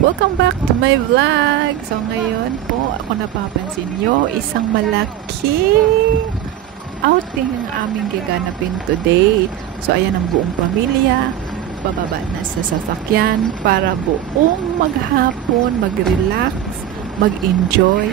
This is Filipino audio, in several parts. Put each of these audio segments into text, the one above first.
Welcome back to my vlog! So ngayon po, ako napapansin nyo, isang malaking outing ang aming gaganapin today. So ayan ang buong pamilya, bababa na sa sasakyan para buong maghapon, mag-relax, mag-enjoy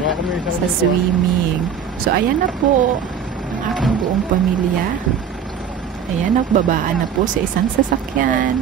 sa swimming. So ayan na po ang aking buong pamilya. Ayan, nagbabaan na po sa isang sasakyan.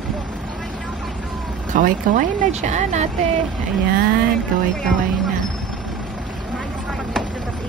Kaway-kaway na dyan, ate. Ayan, kaway-kaway na.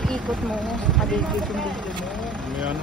Iikot mo, paligid yung video mo. Ayan.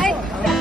Ay!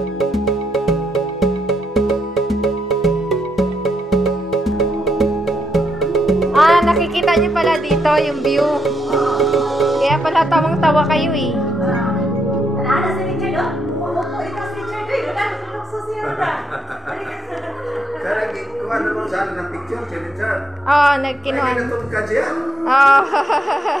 diam diamin jan. Oh, nek kinuan. Mainan tongkat ya. Oh.